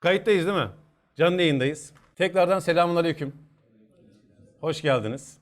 Kayıttayız değil mi? Canlı yayındayız. Tekrardan selamun aleyküm. Hoş geldiniz.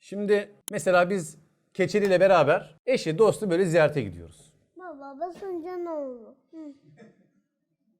Şimdi mesela biz Keçeli ile beraber eşi dostu böyle ziyarete gidiyoruz. Baba basınca ne olur? Hı.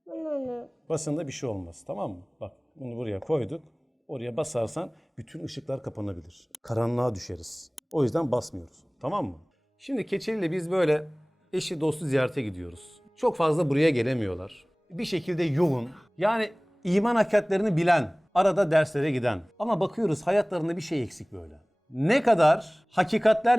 Bu ne? Basında bir şey olmaz tamam mı? Bak bunu buraya koyduk. Oraya basarsan bütün ışıklar kapanabilir. Karanlığa düşeriz. O yüzden basmıyoruz. Tamam mı? Şimdi Keçeli ile biz böyle eşi dostu ziyarete gidiyoruz. Çok fazla buraya gelemiyorlar. Bir şekilde yoğun. Yani iman hakikatlerini bilen, arada derslere giden. Ama bakıyoruz hayatlarında bir şey eksik böyle. Ne kadar hakikatler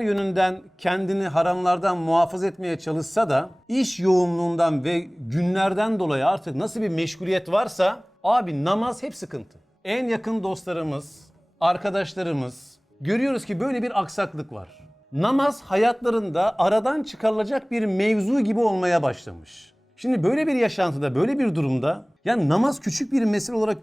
yönünden kendini haramlardan muhafaza etmeye çalışsa da iş yoğunluğundan ve günlerden dolayı artık nasıl bir meşguliyet varsa abi namaz hep sıkıntı. En yakın dostlarımız, arkadaşlarımız görüyoruz ki böyle bir aksaklık var. Namaz hayatlarında aradan çıkarılacak bir mevzu gibi olmaya başlamış. Şimdi böyle bir yaşantıda, böyle bir durumda yani namaz küçük bir mesele olarak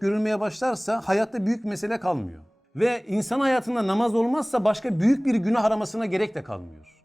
görülmeye başlarsa hayatta büyük mesele kalmıyor. Ve insan hayatında namaz olmazsa başka büyük bir günah aramasına gerek de kalmıyor.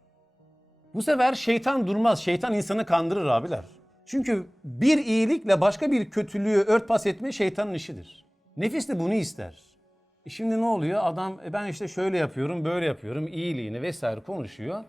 Bu sefer şeytan durmaz. Şeytan insanı kandırır abiler. Çünkü bir iyilikle başka bir kötülüğü örtbas etme şeytanın işidir. Nefis de bunu ister. E şimdi ne oluyor? Adam "E ben işte şöyle yapıyorum, böyle yapıyorum, iyiliğini vesaire konuşuyor.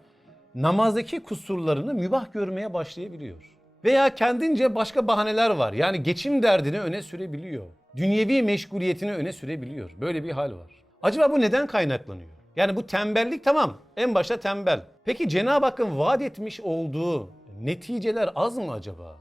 Namazdaki kusurlarını mübah görmeye başlayabiliyor. Veya kendince başka bahaneler var. Yani geçim derdini öne sürebiliyor. Dünyevi meşguliyetini öne sürebiliyor. Böyle bir hal var. Acaba bu neden kaynaklanıyor? Yani bu tembellik tamam. En başta tembel. Peki Cenab-ı Hakk'ın vaat etmiş olduğu neticeler az mı acaba?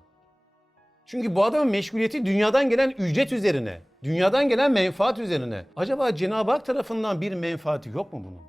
Çünkü bu adamın meşguliyeti dünyadan gelen ücret üzerine, dünyadan gelen menfaat üzerine. Acaba Cenab-ı Hak tarafından bir menfaati yok mu bunun?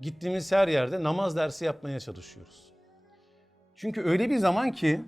Gittiğimiz her yerde namaz dersi yapmaya çalışıyoruz. Çünkü öyle bir zaman ki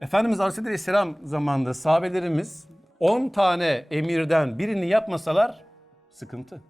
Efendimiz Aleyhisselam zamanında sahabelerimiz 10 tane emirden birini yapmasalar sıkıntı.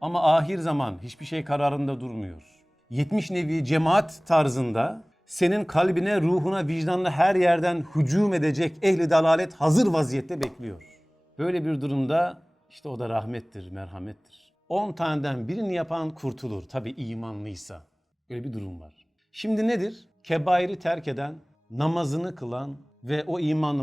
Ama ahir zaman hiçbir şey kararında durmuyor. 70 nevi cemaat tarzında senin kalbine, ruhuna, vicdanına her yerden hücum edecek ehli dalalet hazır vaziyette bekliyor. Böyle bir durumda işte o da rahmettir, merhamettir. 10 taneden birini yapan kurtulur. Tabi imanlıysa. Böyle bir durum var. Şimdi nedir? Kebairi terk eden, namazını kılan ve o imanını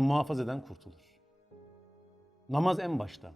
muhafaza eden kurtulur. Namaz en başta.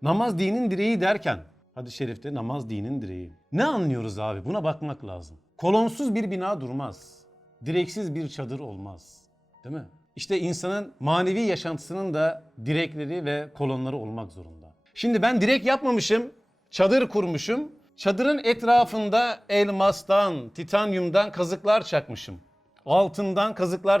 Namaz dinin direği derken, hadis-i şerifte namaz dinin direği. Ne anlıyoruz abi? Buna bakmak lazım. Kolonsuz bir bina durmaz. Direksiz bir çadır olmaz. Değil mi? İşte insanın manevi yaşantısının da direkleri ve kolonları olmak zorunda. Şimdi ben direk yapmamışım, çadır kurmuşum. Çadırın etrafında elmastan, titanyumdan kazıklar çakmışım. Altından kazıklar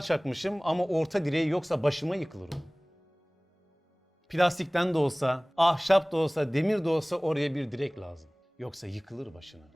çakmışım ama orta direği yoksa başıma yıkılır o. Plastikten de olsa, ahşap da olsa, demir de olsa oraya bir direk lazım. Yoksa yıkılır başına.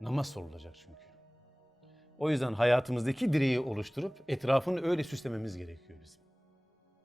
Namaz sorulacak çünkü. O yüzden hayatımızdaki direği oluşturup etrafını öyle süslememiz gerekiyor bizim.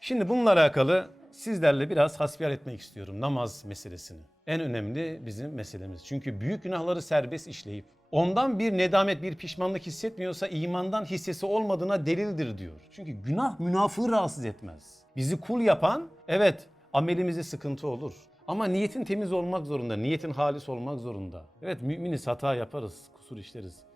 Şimdi bununla alakalı sizlerle biraz hasbihal etmek istiyorum namaz meselesini. En önemli bizim meselemiz. Çünkü büyük günahları serbest işleyip ondan bir nedamet, bir pişmanlık hissetmiyorsa imandan hissesi olmadığına delildir diyor. Çünkü günah münafığı rahatsız etmez. Bizi kul yapan evet amelimizde sıkıntı olur. Ama niyetin temiz olmak zorunda, niyetin halis olmak zorunda. Evet müminiz hata yaparız, kusur işleriz.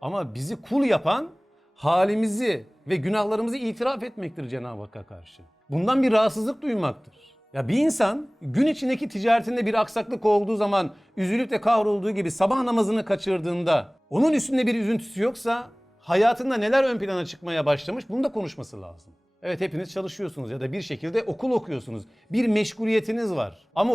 Ama bizi kul yapan halimizi ve günahlarımızı itiraf etmektir Cenab-ı Hakk'a karşı. Bundan bir rahatsızlık duymaktır. Ya bir insan gün içindeki ticaretinde bir aksaklık olduğu zaman üzülüp de kahrolduğu gibi sabah namazını kaçırdığında onun üstünde bir üzüntüsü yoksa hayatında neler ön plana çıkmaya başlamış bunu da konuşması lazım. Evet hepiniz çalışıyorsunuz ya da bir şekilde okul okuyorsunuz. Bir meşguliyetiniz var. Ama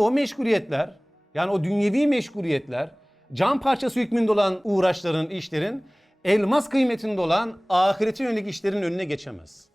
o meşguliyetler yani o dünyevi meşguliyetler can parçası hükmünde olan uğraşların, işlerin elmas kıymetinde olan ahirete yönelik işlerin önüne geçemez.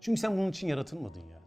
Çünkü sen bunun için yaratılmadın yani.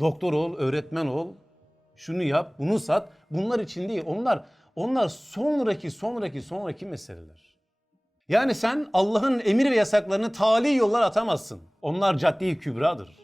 Doktor ol, öğretmen ol, şunu yap, bunu sat. Bunlar için değil. Onlar onlar sonraki sonraki sonraki meseleler. Yani sen Allah'ın emir ve yasaklarını tali yollar atamazsın. Onlar cadde-i kübradır.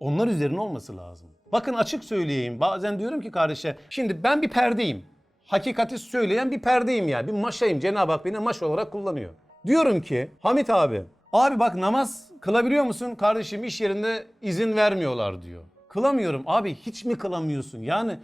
Onlar üzerine olması lazım. Bakın açık söyleyeyim. Bazen diyorum ki kardeşe, şimdi ben bir perdeyim. Hakikati söyleyen bir perdeyim ya. Bir maşayım. Cenab-ı Hak beni maş olarak kullanıyor. Diyorum ki Hamit abi, abi bak namaz kılabiliyor musun? Kardeşim iş yerinde izin vermiyorlar diyor. Kılamıyorum. Abi hiç mi kılamıyorsun? Yani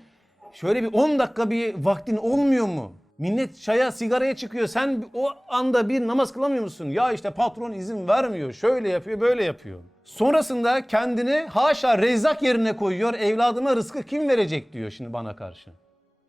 şöyle bir 10 dakika bir vaktin olmuyor mu? Millet çaya sigaraya çıkıyor. Sen o anda bir namaz kılamıyor musun? Ya işte patron izin vermiyor. Şöyle yapıyor böyle yapıyor. Sonrasında kendini haşa rezzak yerine koyuyor. Evladıma rızkı kim verecek diyor şimdi bana karşı.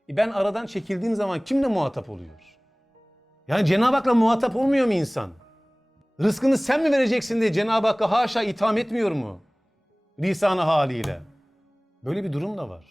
E ben aradan çekildiğim zaman kimle muhatap oluyor? Yani Cenab-ı Hak'la muhatap olmuyor mu insan? Rızkını sen mi vereceksin diye Cenab-ı Hakk'a haşa itham etmiyor mu? Lisanı haliyle. Böyle bir durum da var.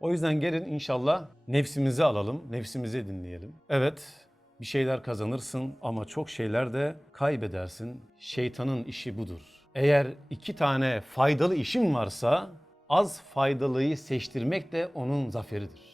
O yüzden gelin inşallah nefsimizi alalım, nefsimizi dinleyelim. Evet, bir şeyler kazanırsın ama çok şeyler de kaybedersin. Şeytanın işi budur. Eğer iki tane faydalı işin varsa az faydalıyı seçtirmek de onun zaferidir.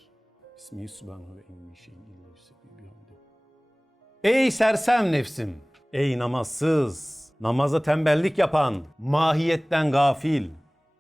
Bismillah subhanahu ve inni şeyin illa bihamdihi. Ey sersem nefsim, ey namazsız, namaza tembellik yapan, mahiyetten gafil,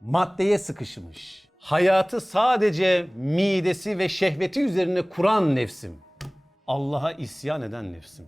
maddeye sıkışmış, hayatı sadece midesi ve şehveti üzerine kuran nefsim, Allah'a isyan eden nefsim.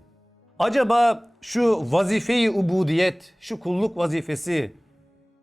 Acaba şu vazife-i ubudiyet, şu kulluk vazifesi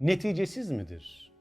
neticesiz midir?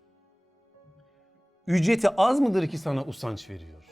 Ücreti az mıdır ki sana usanç veriyor?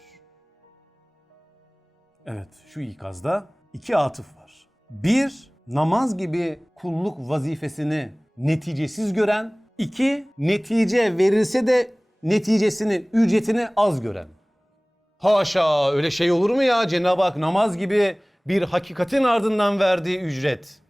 Evet, şu ikazda iki atıf var. Bir, namaz gibi kulluk vazifesini neticesiz gören. iki netice verilse de neticesini, ücretini az gören. Haşa öyle şey olur mu ya Cenab-ı Hak namaz gibi bir hakikatin ardından verdiği ücret.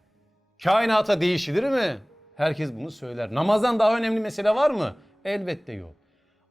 Kainata değişilir mi? Herkes bunu söyler. Namazdan daha önemli mesele var mı? Elbette yok.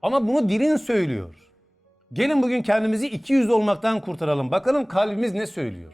Ama bunu dilin söylüyor. Gelin bugün kendimizi iki yüzlü olmaktan kurtaralım. Bakalım kalbimiz ne söylüyor?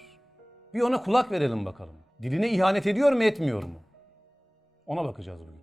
Bir ona kulak verelim bakalım. Diline ihanet ediyor mu etmiyor mu? Ona bakacağız bugün.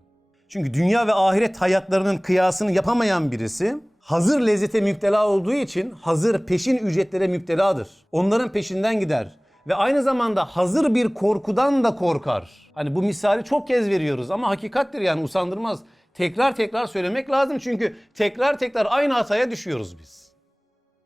Çünkü dünya ve ahiret hayatlarının kıyasını yapamayan birisi hazır lezzete müptela olduğu için hazır peşin ücretlere müpteladır. Onların peşinden gider. Ve aynı zamanda hazır bir korkudan da korkar. Hani bu misali çok kez veriyoruz ama hakikattir yani usandırmaz. Tekrar tekrar söylemek lazım çünkü tekrar tekrar aynı hataya düşüyoruz biz.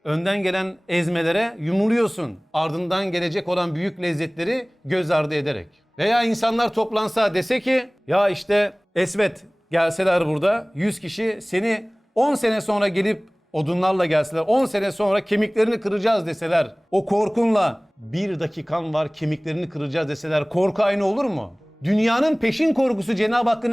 Önden gelen ezmelere yumuluyorsun. Ardından gelecek olan büyük lezzetleri göz ardı ederek. Veya insanlar toplansa dese ki ya işte Esmet gelseler burada 100 kişi seni 10 sene sonra gelip odunlarla gelseler 10 sene sonra kemiklerini kıracağız deseler o korkunla bir dakikan var kemiklerini kıracağız deseler korku aynı olur mu? Dünyanın peşin korkusu Cenab-ı Hakk'ın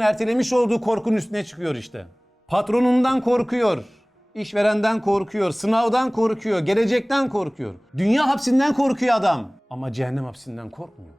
ertelemiş olduğu korkunun üstüne çıkıyor işte. Patronundan korkuyor, işverenden korkuyor, sınavdan korkuyor, gelecekten korkuyor. Dünya hapsinden korkuyor adam ama cehennem hapsinden korkmuyor.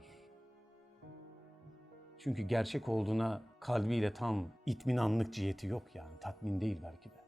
Çünkü gerçek olduğuna kalbiyle tam itminanlık ciheti yok yani. Tatmin değil belki de.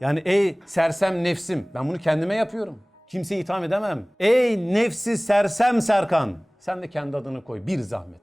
Yani ey sersem nefsim ben bunu kendime yapıyorum. Kimseye itham edemem. Ey nefsi sersem Serkan. Sen de kendi adını koy bir zahmet.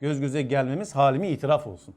Göz göze gelmemiz halimi itiraf olsun.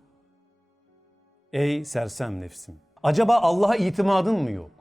Ey sersem nefsim. Acaba Allah'a itimadın mı yok?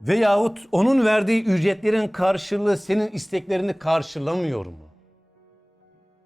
Veyahut onun verdiği ücretlerin karşılığı senin isteklerini karşılamıyor mu?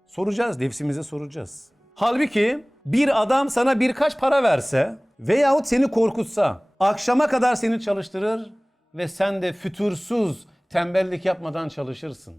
Soracağız, nefsimize soracağız. Halbuki bir adam sana birkaç para verse veyahut seni korkutsa, akşama kadar seni çalıştırır ve sen de fütursuz, tembellik yapmadan çalışırsın.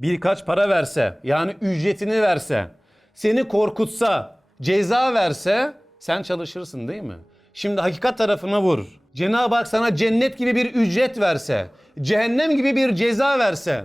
Birkaç para verse, yani ücretini verse, seni korkutsa, ceza verse sen çalışırsın değil mi? Şimdi hakikat tarafına vur. Cenab-ı Hak sana cennet gibi bir ücret verse, cehennem gibi bir ceza verse,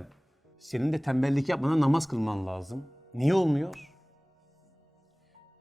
senin de tembellik yapmadan namaz kılman lazım. Niye olmuyor?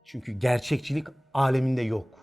Çünkü gerçekçilik aleminde yok.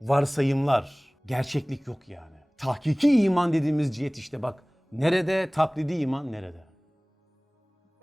Varsayımlar, gerçeklik yok yani. Tahkiki iman dediğimiz cihet işte bak. Nerede? Taklidi iman nerede?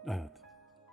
Evet.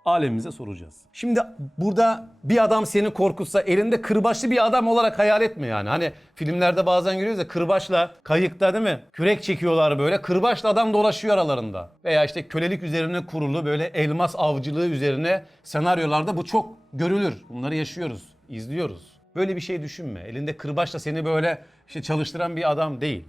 Alemimize soracağız. Şimdi burada bir adam seni korkutsa elinde kırbaçlı bir adam olarak hayal etme yani. Hani filmlerde bazen görüyoruz ya kırbaçla kayıkta değil mi? Kürek çekiyorlar böyle. Kırbaçla adam dolaşıyor aralarında. Veya işte kölelik üzerine kurulu böyle elmas avcılığı üzerine senaryolarda bu çok görülür. Bunları yaşıyoruz, izliyoruz. Böyle bir şey düşünme. Elinde kırbaçla seni böyle işte çalıştıran bir adam değil.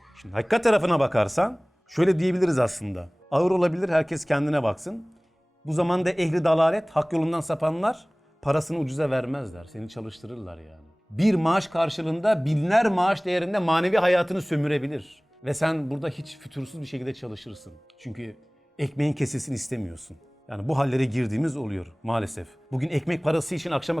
Şimdi hakikat tarafına bakarsan şöyle diyebiliriz aslında. Ağır olabilir herkes kendine baksın. Bu zamanda ehli dalalet, hak yolundan sapanlar parasını ucuza vermezler. Seni çalıştırırlar yani. Bir maaş karşılığında binler maaş değerinde manevi hayatını sömürebilir. Ve sen burada hiç fütursuz bir şekilde çalışırsın. Çünkü ekmeğin kesilsin istemiyorsun. Yani bu hallere girdiğimiz oluyor maalesef. Bugün ekmek parası için akşama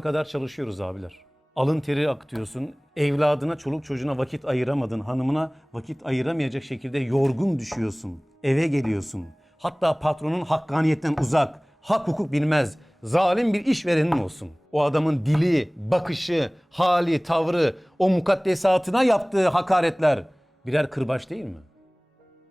kadar çalışıyoruz abiler. Alın teri akıtıyorsun. Evladına, çoluk çocuğuna vakit ayıramadın. Hanımına vakit ayıramayacak şekilde yorgun düşüyorsun. Eve geliyorsun. Hatta patronun hakkaniyetten uzak, hak hukuk bilmez, zalim bir işverenin olsun. O adamın dili, bakışı, hali, tavrı, o mukaddesatına yaptığı hakaretler birer kırbaç değil mi?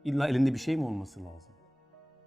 İlla elinde bir şey mi olması lazım?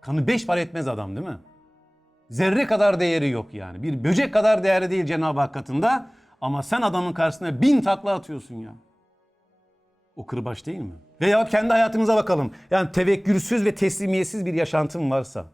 Kanı beş para etmez adam değil mi? Zerre kadar değeri yok yani. Bir böcek kadar değerli değil Cenab-ı Hak katında. Ama sen adamın karşısına bin takla atıyorsun ya. O kırbaç değil mi? Veya kendi hayatımıza bakalım. Yani tevekkülsüz ve teslimiyetsiz bir yaşantın varsa,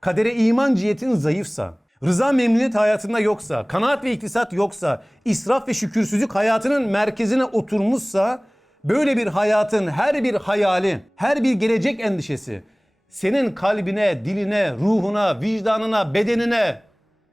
kadere iman cihetin zayıfsa, rıza memnuniyet hayatında yoksa, kanaat ve iktisat yoksa, israf ve şükürsüzlük hayatının merkezine oturmuşsa, böyle bir hayatın her bir hayali, her bir gelecek endişesi, senin kalbine, diline, ruhuna, vicdanına, bedenine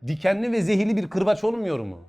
dikenli ve zehirli bir kırbaç olmuyor mu?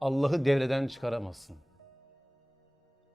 Allah'ı devreden çıkaramazsın.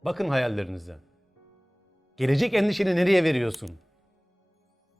Bakın hayallerinize. Gelecek endişeni nereye veriyorsun?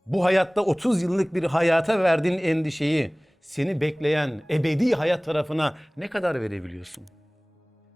Bu hayatta 30 yıllık bir hayata verdiğin endişeyi seni bekleyen ebedi hayat tarafına ne kadar verebiliyorsun?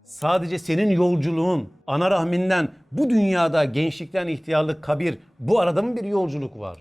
Sadece senin yolculuğun ana rahminden bu dünyada gençlikten ihtiyarlık kabir bu arada mı bir yolculuk var?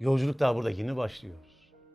Yolculuk daha burada yeni başlıyor.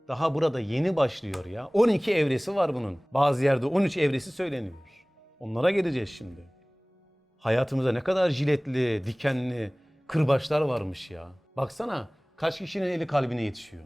Daha burada yeni başlıyor ya. 12 evresi var bunun. Bazı yerde 13 evresi söyleniyor. Onlara geleceğiz şimdi. Hayatımızda ne kadar jiletli, dikenli kırbaçlar varmış ya. Baksana kaç kişinin eli kalbine yetişiyor.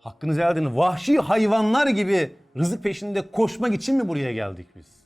Hakkınızı helal edin. Vahşi hayvanlar gibi rızık peşinde koşmak için mi buraya geldik biz?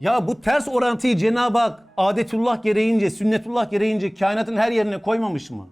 Ya bu ters orantıyı Cenab-ı Hak adetullah gereğince, sünnetullah gereğince kainatın her yerine koymamış mı?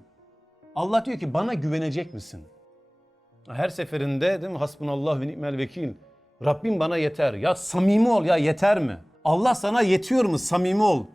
Allah diyor ki bana güvenecek misin? Her seferinde değil mi? Hasbunallah ve ni'mel vekil. Rabbim bana yeter. Ya samimi ol ya yeter mi? Allah sana yetiyor mu? Samimi ol.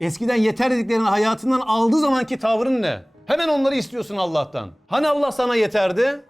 Eskiden yeter dediklerini hayatından aldığı zamanki tavrın ne? Hemen onları istiyorsun Allah'tan. Hani Allah sana yeterdi?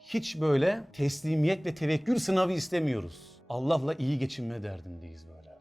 Hiç böyle teslimiyet ve tevekkül sınavı istemiyoruz. Allah'la iyi geçinme derdindeyiz böyle.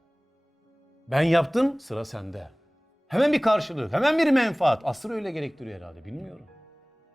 Ben yaptım, sıra sende. Hemen bir karşılık, hemen bir menfaat. Asır öyle gerektiriyor herhalde, bilmiyorum.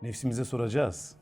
Nefsimize soracağız.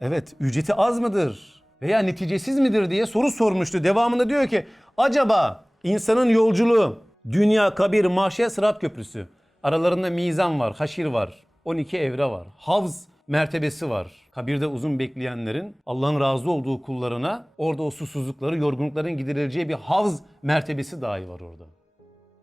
Evet, ücreti az mıdır? Veya neticesiz midir diye soru sormuştu. Devamında diyor ki, acaba insanın yolculuğu, dünya, kabir, mahşer, sırat köprüsü. Aralarında mizan var, haşir var, 12 evre var, havz mertebesi var. Kabirde uzun bekleyenlerin Allah'ın razı olduğu kullarına orada o susuzlukları, yorgunlukların giderileceği bir havz mertebesi dahi var orada.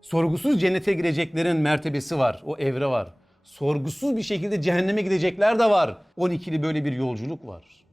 Sorgusuz cennete gireceklerin mertebesi var, o evre var. Sorgusuz bir şekilde cehenneme gidecekler de var. 12'li böyle bir yolculuk var.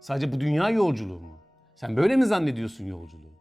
Sadece bu dünya yolculuğu mu? Sen böyle mi zannediyorsun yolculuğu?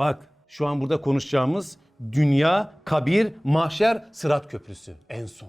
Bak şu an burada konuşacağımız dünya, kabir, mahşer, sırat köprüsü en son.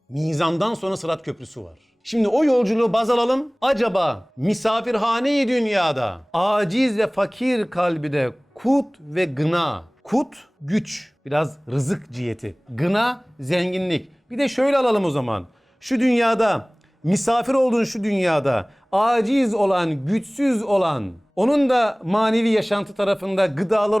Mizandan sonra sırat köprüsü var. Şimdi o yolculuğu baz alalım. Acaba misafirhane-i dünyada aciz ve fakir kalbine kut ve gına. Kut güç, biraz rızık ciheti. Gına zenginlik. Bir de şöyle alalım o zaman. Şu dünyada misafir olduğun şu dünyada aciz olan, güçsüz olan, onun da manevi yaşantı tarafında gıdalar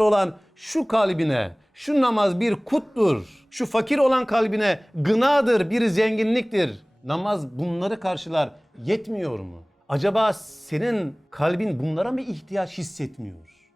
olan şu kalbine, şu namaz bir kuttur. Şu fakir olan kalbine gınadır, bir zenginliktir. Namaz bunları karşılar. Yetmiyor mu? Acaba senin kalbin bunlara mı ihtiyaç hissetmiyor?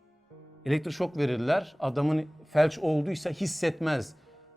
Elektroşok verirler. Adamın felç olduysa hissetmez.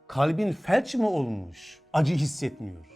Kalbin felç mi olmuş? Acı hissetmiyor.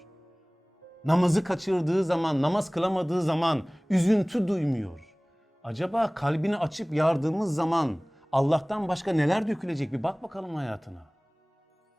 Namazı kaçırdığı zaman, namaz kılamadığı zaman üzüntü duymuyor. Acaba kalbini açıp yardığımız zaman Allah'tan başka neler dökülecek bir bak bakalım hayatına.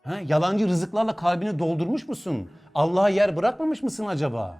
He, yalancı rızıklarla kalbini doldurmuş musun? Allah'a yer bırakmamış mısın acaba?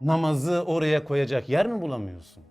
Namazı oraya koyacak yer mi bulamıyorsun?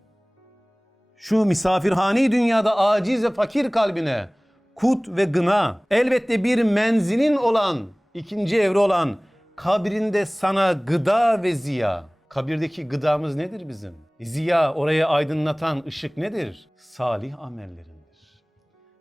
Şu misafirhane dünyada aciz ve fakir kalbine kut ve gına elbette bir menzilin olan ikinci evre olan kabrinde sana gıda ve ziya. Kabirdeki gıdamız nedir bizim? Ziya orayı aydınlatan ışık nedir? Salih amellerindir.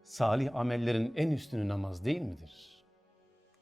Salih amellerin en üstünü namaz değil midir?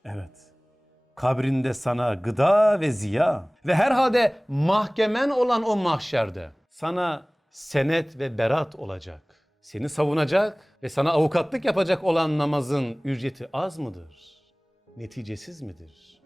Evet. Kabrinde sana gıda ve ziya ve herhalde mahkemen olan o mahşerde sana senet ve berat olacak. Seni savunacak ve sana avukatlık yapacak olan namazın ücreti az mıdır? Neticesiz midir?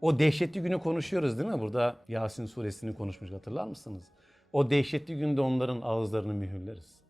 O dehşetli günü konuşuyoruz değil mi? Burada Yasin suresini konuşmuş hatırlar mısınız? O dehşetli günde onların ağızlarını mühürleriz.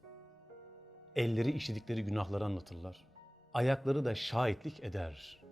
Elleri işledikleri günahları anlatırlar. Ayakları da şahitlik eder.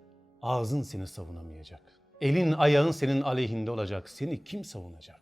Ağzın seni savunamayacak. Elin ayağın senin aleyhinde olacak. Seni kim savunacak?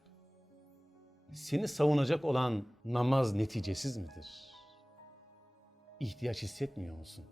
Seni savunacak olan namaz neticesiz midir? İhtiyaç hissetmiyor musun?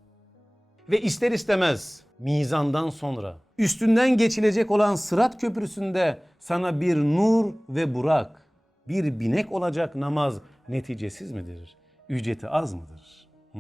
Ve ister istemez mizandan sonra üstünden geçilecek olan sırat köprüsünde sana bir nur ve burak, bir binek olacak namaz neticesiz midir? Ücreti az mıdır? Hı?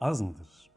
Az mıdır?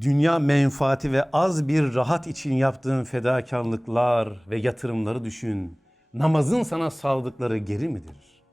Dünya menfaati ve az bir rahat için yaptığın fedakarlıklar ve yatırımları düşün. Namazın sana saldıkları geri midir?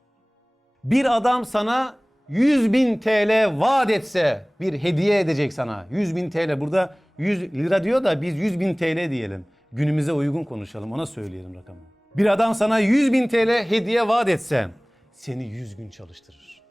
Bir adam sana 100 bin TL vaat etse bir hediye edecek sana. 100 bin TL burada 100 lira diyor da biz 100 bin TL diyelim. Günümüze uygun konuşalım ona söyleyelim rakamı. Bir adam sana 100 bin TL hediye vaat etse seni 100 gün çalıştırır.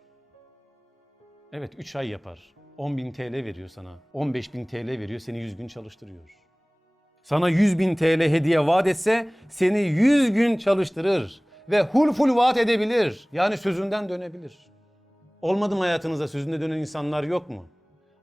Evet 3 ay yapar. 10 bin TL veriyor sana. 15 bin TL veriyor seni 100 gün çalıştırıyor. Sana 100 bin TL hediye vaat etse seni 100 gün çalıştırır. Ve hulful vaat edebilir. Yani sözünden dönebilir. Olmadı mı hayatınızda sözünde dönen insanlar yok mu?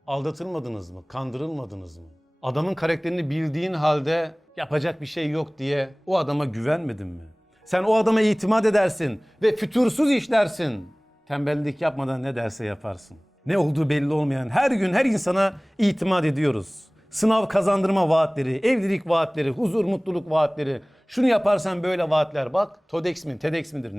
Aldatılmadınız mı? Kandırılmadınız mı? Adamın karakterini bildiğin halde yapacak bir şey yok diye o adama güvenmedin mi? Sen o adama itimat edersin ve fütursuz işlersin. Tembellik yapmadan ne derse yaparsın. Ne olduğu belli olmayan her gün her insana itimat ediyoruz. Sınav kazandırma vaatleri, evlilik vaatleri, huzur mutluluk vaatleri. Şunu yaparsan böyle vaatler bak. Todex mi, TEDx midir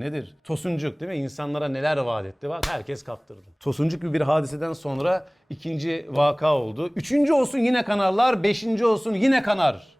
nedir? Tosuncuk değil mi? İnsanlara neler vaat etti bak herkes kaptırdı. Tosuncuk gibi bir hadiseden sonra ikinci vaka oldu. Üçüncü olsun yine kanarlar, beşinci olsun yine kanar.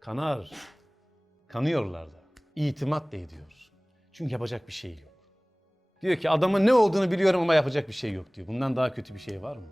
Kanar. Kanıyorlar da. İtimat da ediyor. Çünkü yapacak bir şey yok. Diyor ki adamın ne olduğunu biliyorum ama yapacak bir şey yok diyor. Bundan daha kötü bir şey var mı?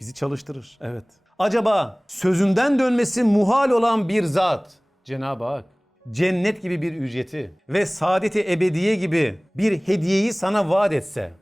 Bizi çalıştırır. Evet. Acaba sözünden dönmesi muhal olan bir zat Cenab-ı Hak cennet gibi bir ücreti ve saadeti ebediye gibi bir hediyeyi sana vaat etse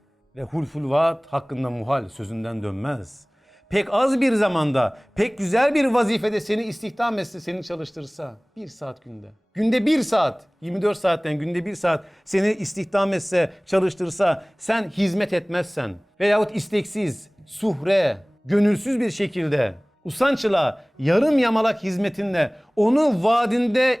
ve hulful vaat hakkında muhal sözünden dönmez. Pek az bir zamanda, pek güzel bir vazifede seni istihdam etse, seni çalıştırsa bir saat günde. Günde bir saat, 24 saatten günde bir saat seni istihdam etse, çalıştırsa, sen hizmet etmezsen veyahut isteksiz, suhre, gönülsüz bir şekilde usançla, yarım yamalak hizmetinle onu vaadinde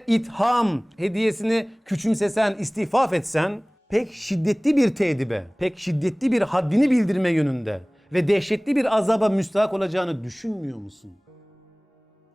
itham hediyesini küçümsesen, istifaf etsen pek şiddetli bir tedibe, pek şiddetli bir haddini bildirme yönünde ve dehşetli bir azaba müstahak olacağını düşünmüyor musun?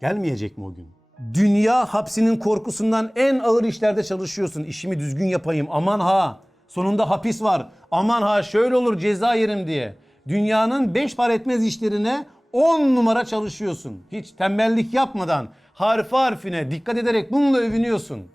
Gelmeyecek mi o gün? Dünya hapsinin korkusundan en ağır işlerde çalışıyorsun. İşimi düzgün yapayım. Aman ha. Sonunda hapis var. Aman ha şöyle olur ceza yerim diye. Dünyanın beş para etmez işlerine 10 numara çalışıyorsun. Hiç tembellik yapmadan harfi harfine dikkat ederek bununla övünüyorsun.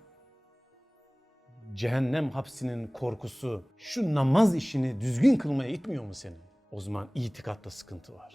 Cehennem hapsinin korkusu şu namaz işini düzgün kılmaya itmiyor mu seni? O zaman itikatta sıkıntı var.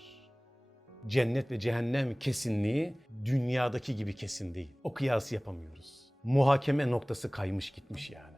Cennet ve cehennem kesinliği dünyadaki gibi kesin değil. O kıyası yapamıyoruz. Muhakeme noktası kaymış gitmiş yani.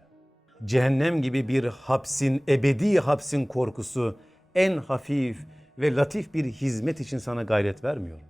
Cehennem gibi bir hapsin, ebedi hapsin korkusu en hafif ve latif bir hizmet için sana gayret vermiyor mu?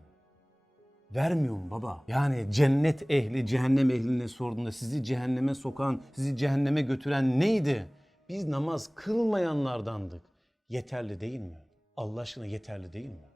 Vermiyorum baba. Yani cennet ehli cehennem ehline sorduğunda sizi cehenneme sokan, sizi cehenneme götüren neydi? Biz namaz kılmayanlardandık. Yeterli değil mi? Allah aşkına yeterli değil mi?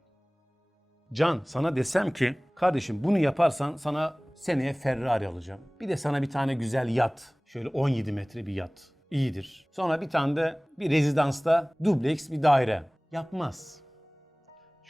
Can sana desem ki kardeşim bunu yaparsan sana seneye Ferrari alacağım. Bir de sana bir tane güzel yat. Şöyle 17 metre bir yat. İyidir. Sonra bir tane de bir rezidansta dubleks bir daire. Yapmaz.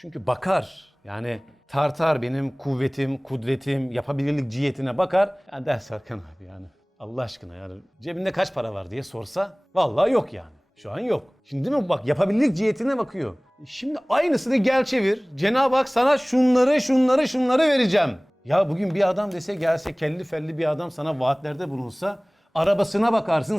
Çünkü bakar. Yani tartar benim kuvvetim, kudretim, yapabilirlik cihetine bakar. Ya der Serkan abi yani Allah aşkına yani cebinde kaç para var diye sorsa vallahi yok yani. Şu an yok. Şimdi değil mi bak yapabilirlik cihetine bakıyor. Şimdi aynısını gel çevir. Cenab-ı Hak sana şunları şunları şunları vereceğim. Ya bugün bir adam dese gelse kelli felli bir adam sana vaatlerde bulunsa arabasına bakarsın,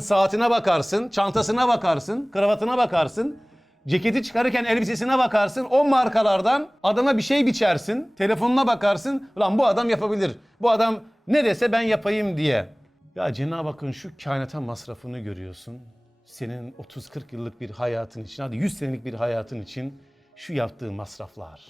saatine bakarsın, çantasına bakarsın, kravatına bakarsın. Ceketi çıkarırken elbisesine bakarsın. O markalardan adama bir şey biçersin. Telefonuna bakarsın. Ulan bu adam yapabilir. Bu adam ne dese ben yapayım diye. Ya Cenab-ı Hakk'ın şu kainata masrafını görüyorsun. Senin 30-40 yıllık bir hayatın için, hadi 100 senelik bir hayatın için şu yaptığı masraflar.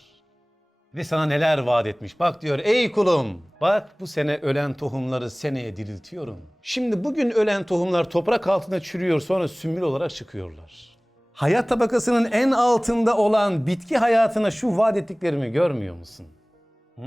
Ve sana neler vaat etmiş. Bak diyor ey kulum bak bu sene ölen tohumları seneye diriltiyorum. Şimdi bugün ölen tohumlar toprak altında çürüyor sonra sümbül olarak çıkıyorlar. Hayat tabakasının en altında olan bitki hayatına şu vaat ettiklerimi görmüyor musun? Hı?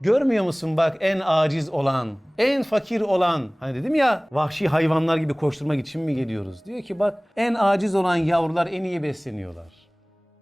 Görmüyor musun bak en aciz olan, en fakir olan, hani dedim ya vahşi hayvanlar gibi koşturmak için mi geliyoruz? Diyor ki bak en aciz olan yavrular en iyi besleniyorlar.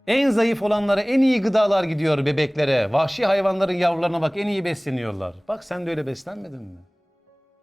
En zayıf olanlara en iyi gıdalar gidiyor bebeklere. Vahşi hayvanların yavrularına bak en iyi besleniyorlar. Bak sen de öyle beslenmedin mi?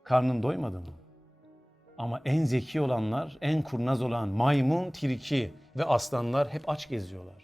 Karnın doymadı mı? Ama en zeki olanlar, en kurnaz olan maymun, tilki ve aslanlar hep aç geziyorlar.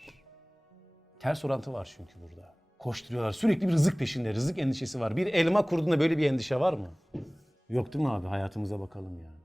Ters orantı var çünkü burada. Koşturuyorlar. Sürekli bir rızık peşinde. Rızık endişesi var. Bir elma kurduğunda böyle bir endişe var mı? Yok değil mi abi? Hayatımıza bakalım yani.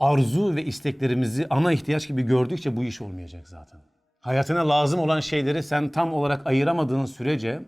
Arzu ve isteklerimizi ana ihtiyaç gibi gördükçe bu iş olmayacak zaten. Hayatına lazım olan şeyleri sen tam olarak ayıramadığın sürece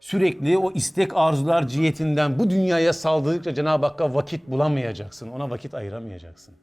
sürekli o istek arzular cihetinden bu dünyaya saldırdıkça Cenab-ı Hakk'a vakit bulamayacaksın. Ona vakit ayıramayacaksın.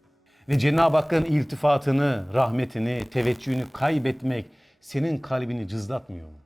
Ve Cenab-ı Hakk'ın iltifatını, rahmetini, teveccühünü kaybetmek senin kalbini cızlatmıyor mu?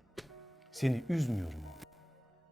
Seni üzmüyor mu?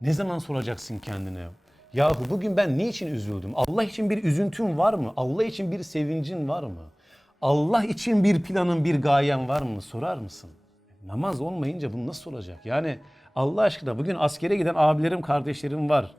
Ne zaman soracaksın kendine? Yahu bugün ben niçin üzüldüm? Allah için bir üzüntün var mı? Allah için bir sevincin var mı? Allah için bir planın, bir gayen var mı? Sorar mısın? Namaz olmayınca bu nasıl olacak? Yani Allah aşkına bugün askere giden abilerim, kardeşlerim var.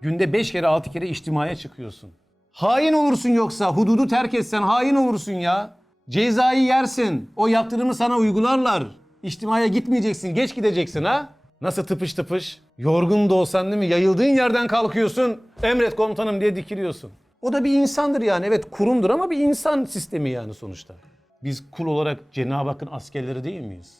Günde beş kere, altı kere içtimaya çıkıyorsun. Hain olursun yoksa, hududu terk etsen hain olursun ya. Cezayı yersin. O yaptırımı sana uygularlar. İçtimaya gitmeyeceksin, geç gideceksin ha. Nasıl tıpış tıpış? Yorgun da olsan değil mi? Yayıldığın yerden kalkıyorsun. Emret komutanım diye dikiliyorsun. O da bir insandır yani. Evet kurumdur ama bir insan sistemi yani sonuçta. Biz kul olarak Cenab-ı Hakk'ın askerleri değil miyiz?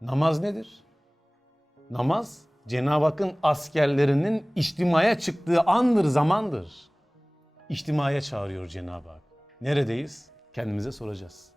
Namaz nedir? Namaz Cenab-ı Hakk'ın askerlerinin içtimaya çıktığı andır, zamandır. İçtimaya çağırıyor Cenab-ı Hak. Neredeyiz? Kendimize soracağız.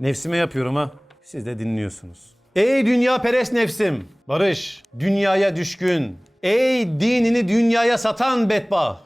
Nefsime yapıyorum ha. Siz de dinliyorsunuz. Ey dünya perest nefsim. Barış, dünyaya düşkün. Ey dinini dünyaya satan bedbah.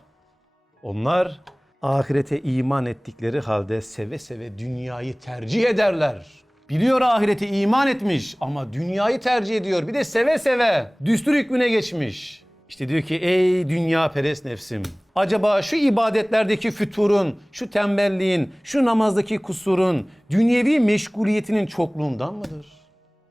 Onlar ahirete iman ettikleri halde seve seve dünyayı tercih ederler. Biliyor ahirete iman etmiş ama dünyayı tercih ediyor. Bir de seve seve düstur hükmüne geçmiş. İşte diyor ki ey dünya perest nefsim. Acaba şu ibadetlerdeki füturun, şu tembelliğin, şu namazdaki kusurun, dünyevi meşguliyetinin çokluğundan mıdır?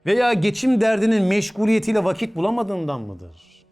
Veya geçim derdinin meşguliyetiyle vakit bulamadığından mıdır?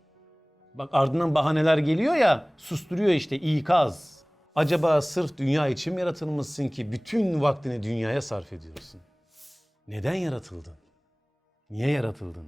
Bak ardından bahaneler geliyor ya susturuyor işte ikaz. Acaba sırf dünya için mi yaratılmışsın ki bütün vaktini dünyaya sarf ediyorsun? Neden yaratıldın? Niye yaratıldın?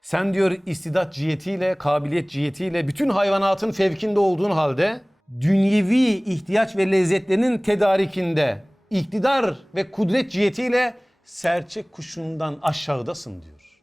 Sen diyor istidat cihetiyle, kabiliyet cihetiyle bütün hayvanatın fevkinde olduğun halde dünyevi ihtiyaç ve lezzetlerinin tedarikinde iktidar ve kudret cihetiyle serçe kuşundan aşağıdasın diyor.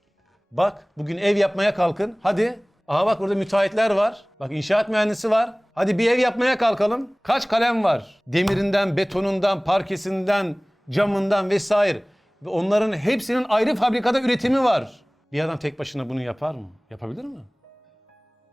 Bak bugün ev yapmaya kalkın. Hadi. Aha bak burada müteahhitler var. Bak inşaat mühendisi var. Hadi bir ev yapmaya kalkalım. Kaç kalem var? Demirinden, betonundan, parkesinden, camından vesaire. Ve onların hepsinin ayrı fabrikada üretimi var. Bir adam tek başına bunu yapar mı? Yapabilir mi?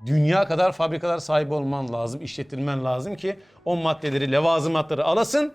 Dünya kadar fabrikalar sahibi olman lazım, işlettirmen lazım ki o maddeleri, levazımatları alasın,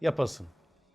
yapasın.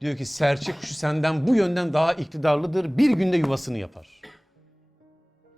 Diyor ki serçe kuşu senden bu yönden daha iktidarlıdır. Bir günde yuvasını yapar.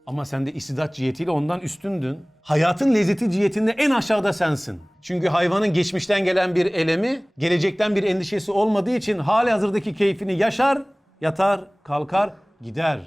Ama sen de istidat cihetiyle ondan üstündün. Hayatın lezzeti cihetinde en aşağıda sensin. Çünkü hayvanın geçmişten gelen bir elemi, gelecekten bir endişesi olmadığı için hali hazırdaki keyfini yaşar, yatar, kalkar, gider.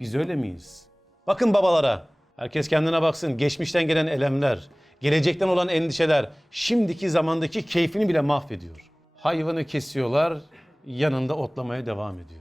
Biz öyle miyiz? Bakın babalara. Herkes kendine baksın. Geçmişten gelen elemler, gelecekten olan endişeler, şimdiki zamandaki keyfini bile mahvediyor. Hayvanı kesiyorlar, yanında otlamaya devam ediyor.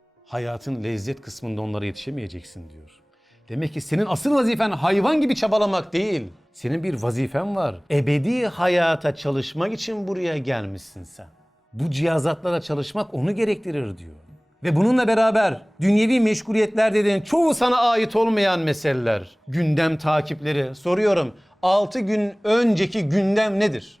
Hayatın lezzet kısmında onlara yetişemeyeceksin diyor. Demek ki senin asıl vazifen hayvan gibi çabalamak değil. Senin bir vazifen var. Ebedi hayata çalışmak için buraya gelmişsin sen. Bu cihazatlara çalışmak onu gerektirir diyor. Ve bununla beraber dünyevi meşguliyetler dediğin çoğu sana ait olmayan meseleler, gündem takipleri. Soruyorum 6 gün önceki gündem nedir?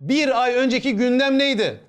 Bir ay önceki gündem neydi?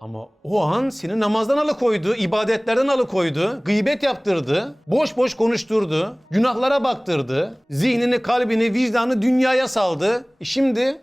Ama o an seni namazdan alıkoydu, ibadetlerden alıkoydu, gıybet yaptırdı, boş boş konuşturdu, günahlara baktırdı, zihnini, kalbini, vicdanı dünyaya saldı. E şimdi,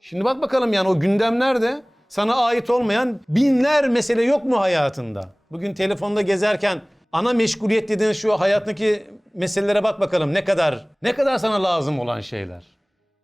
şimdi bak bakalım yani o gündem nerede? Sana ait olmayan binler mesele yok mu hayatında? Bugün telefonda gezerken ana meşguliyet dediğin şu hayatındaki meselelere bak bakalım ne kadar, ne kadar sana lazım olan şeyler.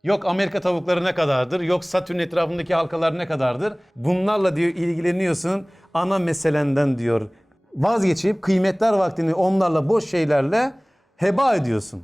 Yok Amerika tavukları ne kadardır? Yok Satürn etrafındaki halkalar ne kadardır? Bunlarla diyor ilgileniyorsun. Ana meselenden diyor. Vazgeçip kıymetler vaktini onlarla boş şeylerle heba ediyorsun.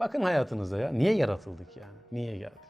Bakın hayatınıza ya. Niye yaratıldık yani? Niye geldik?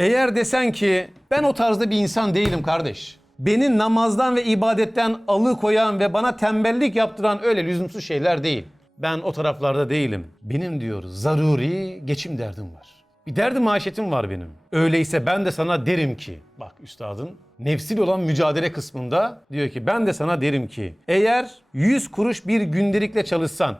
Eğer desen ki ben o tarzda bir insan değilim kardeş. Beni namazdan ve ibadetten alıkoyan ve bana tembellik yaptıran öyle lüzumsuz şeyler değil. Ben o taraflarda değilim. Benim diyor zaruri geçim derdim var. Bir derdim maişetim var benim. Öyleyse ben de sana derim ki, bak üstadın nefsil olan mücadele kısmında diyor ki ben de sana derim ki eğer 100 kuruş bir gündelikle çalışsan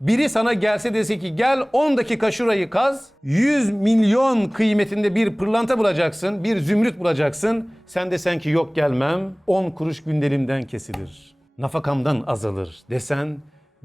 biri sana gelse dese ki gel 10 dakika şurayı kaz 100 milyon kıymetinde bir pırlanta bulacaksın bir zümrüt bulacaksın sen desen ki yok gelmem 10 kuruş gündelimden kesilir nafakamdan azalır desen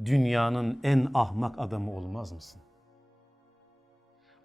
dünyanın en ahmak adamı olmaz mısın?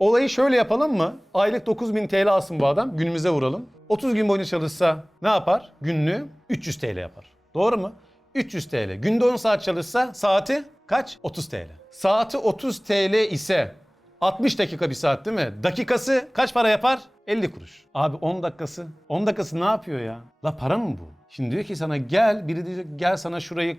Olayı şöyle yapalım mı? Aylık 9000 TL alsın bu adam. Günümüze vuralım. 30 gün boyunca çalışsa ne yapar? Günlüğü 300 TL yapar. Doğru mu? 300 TL. Günde 10 saat çalışsa saati kaç? 30 TL. Saati 30 TL ise 60 dakika bir saat değil mi? Dakikası kaç para yapar? 50 kuruş. Abi 10 dakikası. 10 dakikası ne yapıyor ya? La para mı bu? Şimdi diyor ki sana gel, biri diyecek gel sana şurayı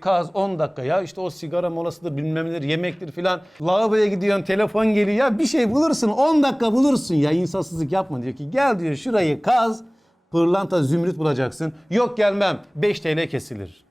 kaz 10 dakika ya işte o sigara molasıdır bilmem nedir yemektir filan. Lavaboya gidiyorsun telefon geliyor ya bir şey bulursun 10 dakika bulursun ya insafsızlık yapma diyor ki gel diyor şurayı kaz pırlanta zümrüt bulacaksın. Yok gelmem 5 TL kesilir.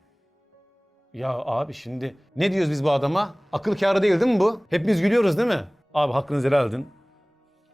Ya abi şimdi ne diyoruz biz bu adama? Akıl kârı değil değil mi bu? Hepimiz gülüyoruz değil mi? Abi hakkınızı helal edin.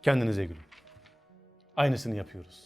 Kendinize gülün. Aynısını yapıyoruz.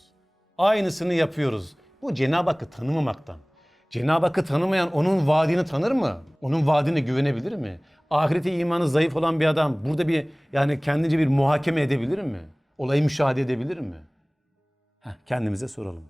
Aynısını yapıyoruz. Bu Cenab-ı Hakk'ı tanımamaktan. Cenab-ı Hakk'ı tanımayan onun vaadini tanır mı? Onun vaadine güvenebilir mi? Ahirete imanı zayıf olan bir adam burada bir yani kendince bir muhakeme edebilir mi? Olayı müşahede edebilir mi? Heh, kendimize soralım.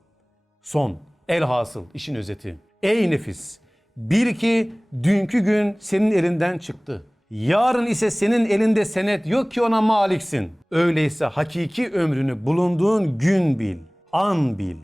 Son, elhasıl işin özeti. Ey nefis, bil ki dünkü gün senin elinden çıktı. Yarın ise senin elinde senet yok ki ona maliksin. Öyleyse hakiki ömrünü bulunduğun gün bil, an bil.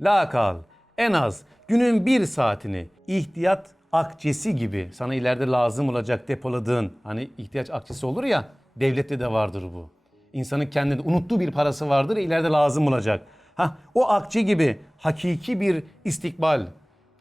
La kal, en az günün bir saatini ihtiyat akçesi gibi sana ileride lazım olacak depoladığın hani ihtiyaç akçesi olur ya devlette de vardır bu. İnsanın kendinde unuttuğu bir parası vardır ileride lazım olacak. Ha o akçe gibi hakiki bir istikbal,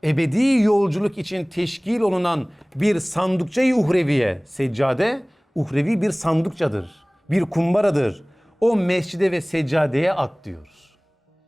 ebedi yolculuk için teşkil olunan bir sandıkçayı uhreviye, seccade uhrevi bir sandıkçadır, bir kumbaradır. O mescide ve seccadeye at diyor.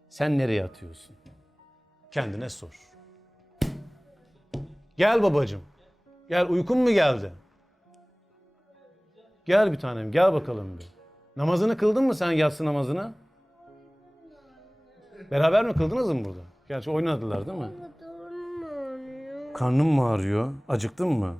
Sen nereye atıyorsun? Kendine sor. Gel babacığım. Gel uykun mu geldi? Gel bir tanem gel bakalım bir. Namazını kıldın mı sen yatsı namazını? Beraber mi kıldınız mı burada? Gerçi oynadılar değil mi? Kadın mı ağrıyor? Karnım mı ağrıyor? Acıktın mı?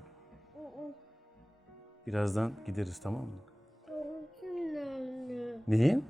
Birazdan gideriz tamam mı? Neyin?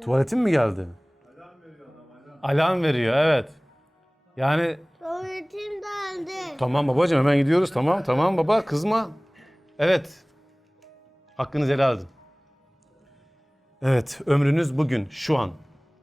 Tuvaletin mi geldi? Alarm veriyor evet. Yani Tuvaletim nerede? tamam babacığım hemen gidiyoruz tamam tamam baba kızma. Evet. Hakkınızı helal edin. Evet ömrünüz bugün şu an.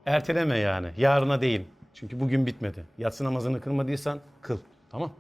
Erteleme yani yarına değil. Çünkü bugün bitmedi. Yatsı namazını kılmadıysan kıl. Tamam.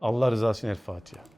Allah rızası için El Fatiha.